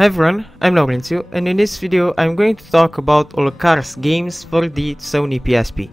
Hi everyone, I'm Laurentiu and in this video I'm going to talk about all Cars games for the Sony PSP.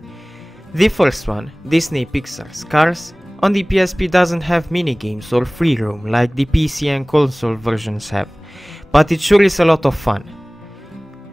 The first one, Disney Pixar's Cars, on the PSP doesn't have minigames or free roam like the PC and console versions have, but it sure is a lot of fun.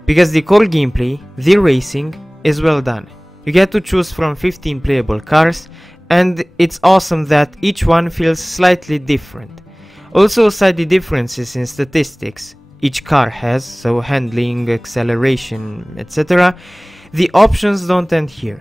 Because the core gameplay, the racing, is well done. You get to choose from 15 playable cars and it's awesome that each one feels slightly different. Also aside the differences in statistics each car has, so handling, acceleration, etc., the options don't end here.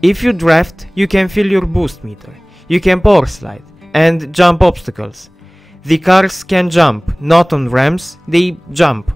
If you draft, you can fill your boost meter, you can power slide, and jump obstacles. The cars can jump, not on ramps, they jump.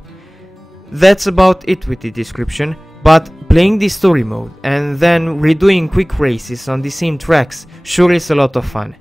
That's about it with the description, but playing the story mode and then redoing quick races on the same tracks sure is a lot of fun.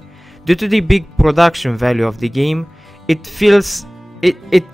Due to the big production value of the game, it feels it it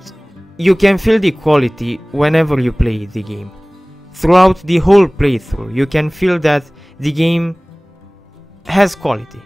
you can feel the quality whenever you play the game. Throughout the whole playthrough, you can feel that the game has quality.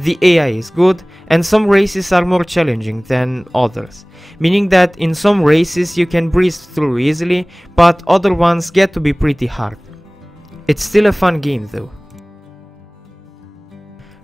The AI is good, and some races are more challenging than others, meaning that in some races you can breeze through easily, but other ones get to be pretty hard. It's still a fun game though.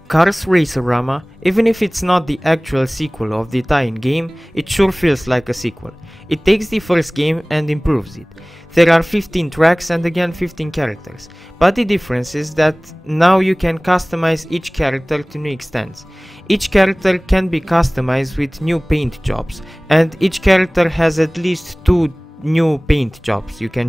Cars Race-o-Rama, even if it's not the actual sequel of the tie-in game, it sure feels like a sequel. It takes the first game and improves it. There are 15 tracks and again 15 characters, but the difference is that now you can customize each character to new extents. Each character can be customized with new paint jobs, and each character has at least two new paint jobs you can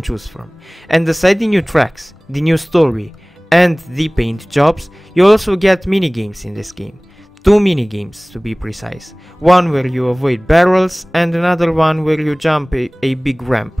choose from. And aside the new tracks, the new story, and the paint jobs, you also get minigames in this game. Two minigames to be precise. One where you avoid barrels and another one where you jump a, a big ramp.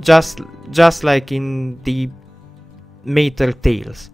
Just, just like in the Mater Tales.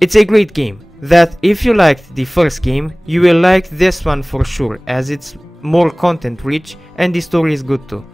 It's a great game that if you liked the first game, you will like this one for sure as it's more content rich and the story is good too.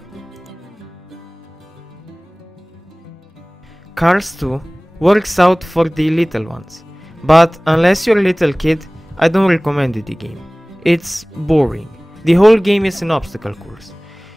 Cars 2 works out for the little ones, but unless you're a little kid, I don't recommend the game. It's boring. The whole game is an obstacle course.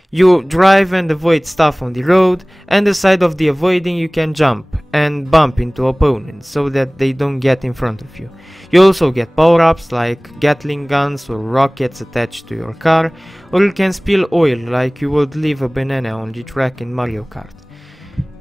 You drive and avoid stuff on the road, and aside of the avoiding you can jump and bump into opponents so that they don't get in front of you. You also get power-ups like Gatling guns or rockets attached to your car, or you can spill oil like you would leave a banana on the track in Mario Kart.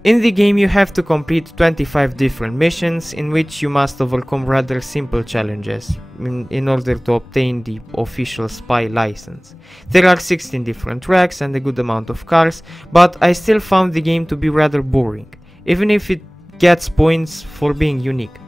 In the game you have to complete 25 different missions in which you must overcome rather simple challenges in, in, order to obtain the official spy license. There are 16 different tracks and a good amount of cars, but I still found the game to be rather boring, even if it gets points for being unique.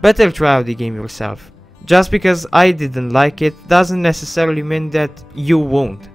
Better try out the game yourself. Just because I didn't like it doesn't necessarily mean that you won't.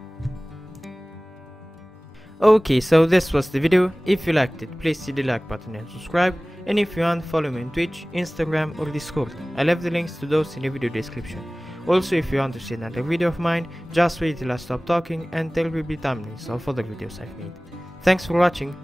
Okay, so this was the video. If you liked it, please hit the like button and subscribe. And if you want, follow me on Twitch, Instagram or Discord. I left the links to those in the video description. Also, if you want to see another video of mine, just wait till I stop talking and there will be thumbnails of other videos I've made. Thanks for watching.